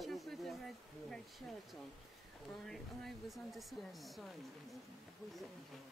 picture with the red red shirt on. I I was undecided. some side.